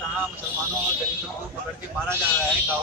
तहाँ मुसलमानों और दलितों को पकड़ के मारा जा रहा है गौ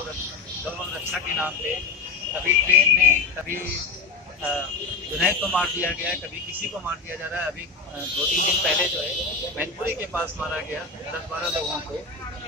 गौ रक्षा के नाम पे। कभी ट्रेन में, कभी जुनैद को मार दिया गया, कभी किसी को मार दिया जा रहा है। अभी दो तीन दिन पहले जो है, मैनपुरी के पास मारा गया दस बारह लोगों को,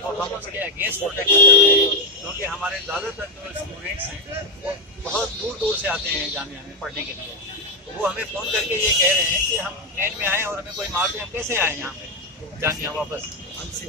और हम उसके अगेंस्ट प्रोटेक्ट कर रहे हैं, क्योंकि हमारे ज़्यादातर जो स्टूडेंट्स हैं, वो बहुत दूर दूर से आते हैं जामिया में पढ़ने के लिए। तो वो हमें फ़ोन करके ये कह रहे हैं कि हम ट्रेन में आए और हमें कोई मार दे, हम कैसे आए यहाँ पे जामिया वापस?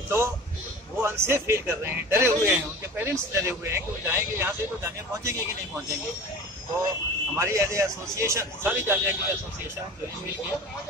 तो वो अनसेफ फील कर रहे हैं, डरे हुए हैं। उनके पेरेंट्स डरे हुए हैं कि वो जाएँगे, यहाँ से तो जामिया पहुँचेंगे कि नहीं पहुँचेंगे। तो हमारी एज एसोसिएशन सारी जामिया की एसोसिएशन जो है। मिल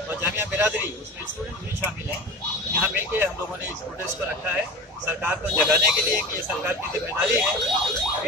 और जामिया बिरादरी, उसमें स्टूडेंट भी शामिल हैं। यहाँ मिल के हम लोगों ने इस प्रोटेस्ट को रखा है। सरकार को जगाने के लिए कि सरकार की ज़िम्मेदारी है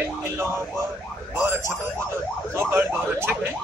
इन लोगों को गौ रक्षकों को तो दो करोड़ गौ रक्षक हैं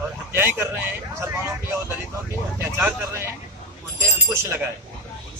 और हत्याएँ कर रहे हैं, मुसलमानों की और दलितों की अत्याचार कर रहे हैं। उन पर अंकुश लगाए।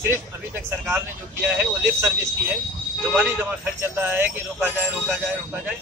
सिर्फ़ अभी तक सरकार ने जो किया है वो लिप सर्विस की है। जुबानी जमा खर्च चल रहा है कि रोका जाए रोका जाए रोका जाए।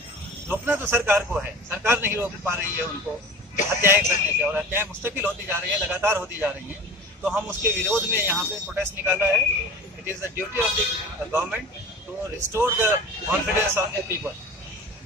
रोकना तो सरकार को है। सरकार नहीं रोक पा रही है उनको। हत्याएँ करने से और हत्याएँ मुस्तकिल होती जा रही है लगातार होती जा रही हैं। तो हम उसके विरोध में यहाँ पे प्रोटेस्ट निकाला है। It is the duty of the government to restore the confidence of the people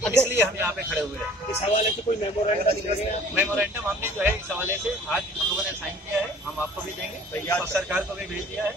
इसलिए हम यहाँ पे खड़े हुए हैं। इस हवाले से कोई मेमोरेंडम मेमोरेंडम हमने जो है इस हवाले से आज हम लोगों ने साइन किया है। हम आपको भी देंगे। और सरकार को भी भेज दिया है।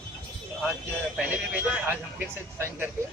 आज, पहले भी भेजा है, आज हम फिर से साइन करके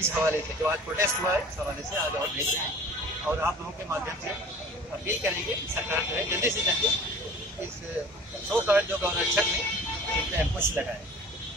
इस हवाले से, जो आज प्रोटेस्ट हुआ है, इस हवाले से आज और भेज रहे हैं। और आप लोगों के माध्यम से अपील करेंगे सरकार जो है, जल्दी से जल्दी इस सौ करोड़ जो गौरक्षक है इन पर अंकुश लगाए।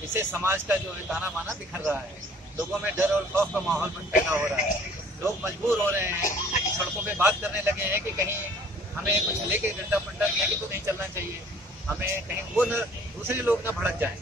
इससे समाज का जो है ताना बाना बिखर रहा है। लोगों में डर और खौफ का माहौल पैदा हो रहा है। लोग मजबूर हो रहे हैं, सड़कों पे बात करने लगे हैं कि कहीं हमें कुछ लेके डंडा पंडा लेके तो नहीं चलना चाहिए। हमें कहीं वो न, दूसरे लोग न भड़क जाएँ।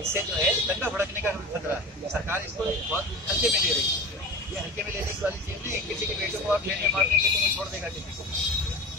इससे जो है दंगा भड़कने का खतरा है। सरकार इसको बहुत हल्के में ले रही है। ये हल्के में लेने की वाली चीज़ नहीं किसी के बेटे को आप लेने मार देंगे तो छोड़ देगा किसी को।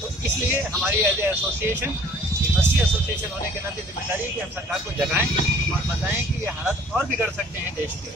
तो इसलिए हमारी एज एसोसिएशन यूनिवर्सिटी एसोसिएशन होने के नाते ज़िम्मेदारी है कि हम सरकार को जगाएँ और बताएँ कि ये हालात और बिगड़ सकते हैं देश के।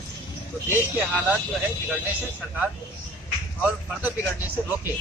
तो देश के हालात जो है बिगड़ने से सरकार और फर्दर बिगड़ने से रोके।